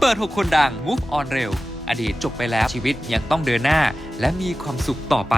เปิด 6 คนดัง Move on เร็ว อดีตจบไปแล้วชีวิตยังต้องเดินหน้า และมีความสุขต่อไป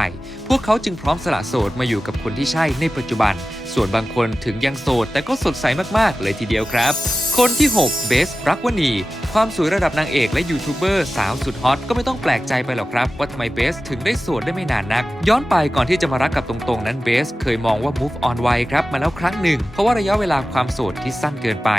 พวกเขาจึงพร้อมสละโสดมาอยู่กับคนที่ใช่ในปัจจุบัน ส่วนบางคนถึงยังโสด แต่ก็สดใสมากๆเลยทีเดียวครับ คนที่ 6 เบส รักวณี ความสวยระดับนางเอกและยูทูบเบอร์สาวสุดฮอตก็ไม่ต้องแปลกใจไปหรอกครับ ว่าทำไมเบสถึงได้โสดได้ไม่นานนัก ย้อนไปก่อนที่จะมารักกับตรงๆ นั้นเบสเคยมองว่า move on ไวครับมาแล้วครั้งหนึ่ง เพราะว่าระยะเวลาความโสดที่สั้นเกินไป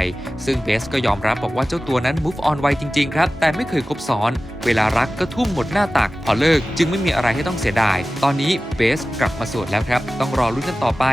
ซึ่งเบสก็ยอมรับบอกว่าเจ้าตัวนั้น move on ไวจริงๆครับ แต่ไม่เคยคบซ้อน เวลารักก็ทุ่มหมดหน้าตัก พอเลิกจึงไม่มีอะไรให้ต้องเสียดาย ตอนนี้เบสกลับมาโสดแล้วครับ ต้องรอรุ้นกันต่อไป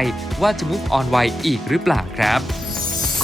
ว่าจะ move on ไวอีกหรือเปล่าครับ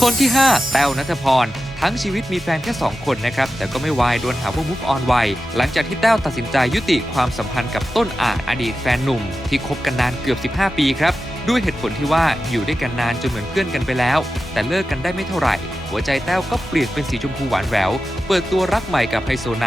คนที่ 5 แต้วนัทพร ทั้งชีวิตมีแฟนแค่ 2 คนนะครับ แต่ก็ไม่วายโดนหาว่า move on ไวหลังจากที่แต้วตัดสินใจยุติความสัมพันธ์กับต้นอาจอดีตแฟนหนุ่ม ที่คบกันนานเกือบ 15 ปีครับ ด้วยเหตุผลที่ว่าอยู่ด้วยกันนานจนเหมือนเพื่อนกันไปแล้ว แต่เลิกกันได้ไม่เท่าไหร่ หัวใจแต้วก็เปลี่ยนเป็นสีชมพูหวานแหววเปิดตัวรักใหม่กับไฮโซไน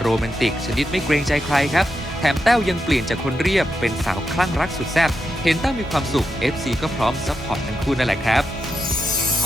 โรแมนติก ชนิดไม่เกรงใจใครครับแถมแต้วยังเปลี่ยนจากคนเรียบเป็นสาวคลั่งรักสุดแซ่บเห็นแต้วมีความสุข FC ก็พร้อมซัพพอร์ตทั้งคู่นั่นแหละครับ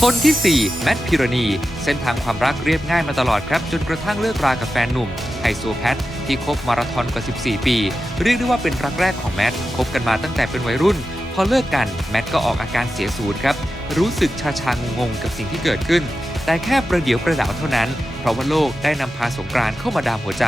คนที่ 4 แมทพิรณี เส้นทางความรักเรียบง่ายมาตลอดครับ จนกระทั่งเลิกรากับแฟนหนุ่มไฮโซแพทที่คบมาราธอนกว่า 14 ปี เรียกได้ว่าเป็นรักแรกของแมทคบกันมาตั้งแต่เป็นวัยรุ่น พอเลิกกันแมทก็ออกอาการเสียศูนย์ครับ รู้สึกชาชางงงกับสิ่งที่เกิดขึ้น แต่แค่ประเดี๋ยวประดาวเท่านั้น เพราะว่าโลกได้นำพาสงกรานเข้ามาดามหัวใจ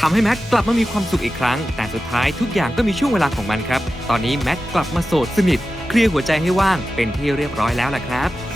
ทำให้แมทกลับมามีความสุขอีกครั้ง แต่สุดท้ายทุกอย่างก็มีช่วงเวลาของมันครับ ตอนนี้แมทกลับมาโสดสนิท เคลียร์หัวใจให้ว่างเป็นที่เรียบร้อยแล้วล่ะครับ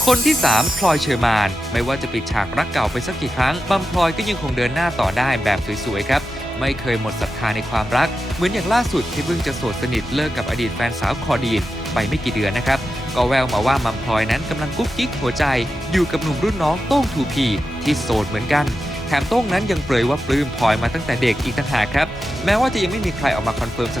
คนที่ 3 พลอยเชอร์มาน ไม่ว่าจะปิดฉากรักเก่าไปสักกี่ครั้งบัมพลอยก็ยังคงเดินหน้าต่อได้แบบสวยๆครับ ไม่เคยหมดศรัทธาในความรัก เหมือนอย่างล่าสุดที่เพิ่งจะโสดสนิทเลิกกับอดีตแฟนสาวคอดีนไปไม่กี่เดือนนะครับ ก็แววมาว่ามัมพลอยนั้นกำลังกุ๊กกิ๊กหัวใจอยู่กับหนุ่มรุ่นน้องโต้งทูพีที่โสดเหมือนกันแถมโต้งนั้นยังเปรยว่าปลื้มพลอยมาตั้งแต่เด็กอีกต่างหากครับ แม้ว่าจะยังไม่มีใครออกมาคอนเฟิร์มส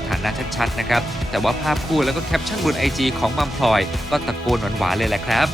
ถานะชัดๆนะครับ แต่ว่าภาพคู่แล้วก็แคปชั่นบนไอจีของมัมพลอย ก็ตะโกนหวานๆเลยแหละครับ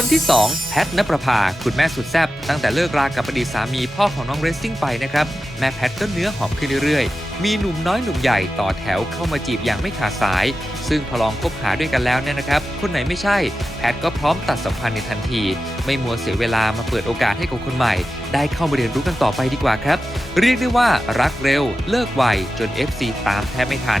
คนที่ 2 แพทนประภา คุณแม่สุดแซ่บตั้งแต่เลิกรากับอดีตสามีพ่อของน้องเรซซิ่งไปนะครับ แม่แพทก็เนื้อหอมขึ้นเรื่อยๆ มีหนุ่มน้อยหนุ่มใหญ่ต่อแถวเข้ามาจีบอย่างไม่ขาดสาย ซึ่งพอลองคบหาด้วยกันแล้วเนี่ยนะครับ คนไหนไม่ใช่ แพทก็พร้อมตัดสัมพันธ์ในทันที ไม่มัวเสียเวลามาเปิดโอกาสให้กับคนใหม่ ได้เข้ามาเรียนรู้กันต่อไปดีกว่าครับ เรียกได้ว่ารักเร็ว เลิกไวจน FC ตามแทบไม่ทัน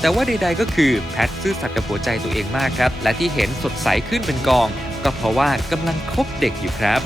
แต่ว่าใดๆก็คือแพทซื่อสัตย์กับหัวใจตัวเองมากครับ และที่เห็นสดใสขึ้นเป็นกอง ก็เพราะว่ากำลังคบเด็กอยู่ครับ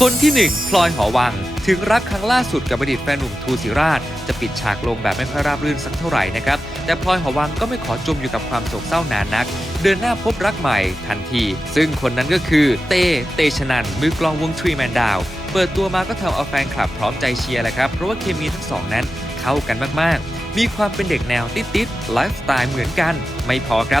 คนที่ 1 พลอยหอวัง ถึงรักครั้งล่าสุดกับอดีตแฟนหนุ่มทูศิราช จะปิดฉากลงแบบไม่ค่อยราบรื่นสักเท่าไหร่นะครับ แต่พลอยหอวังก็ไม่ขอจมอยู่กับความโศกเศร้านานนัก เดินหน้าพบรักใหม่ทันที ซึ่งคนนั้นก็คือเต้เตชะนันมือกลองวงทรีแมนดาวเปิดตัวมาก็ทำเอาแฟนคลับพร้อมใจเชียร์แหละครับเพราะว่าเคมีทั้งสองนั้นเข้ากันมากๆ มีความเป็นเด็กแนวติดๆไลฟ์สไตล์เหมือนกัน ไม่พอครั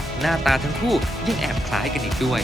บหน้าตาทั้งคู่ยังแอบคล้ายกันอีกด้วย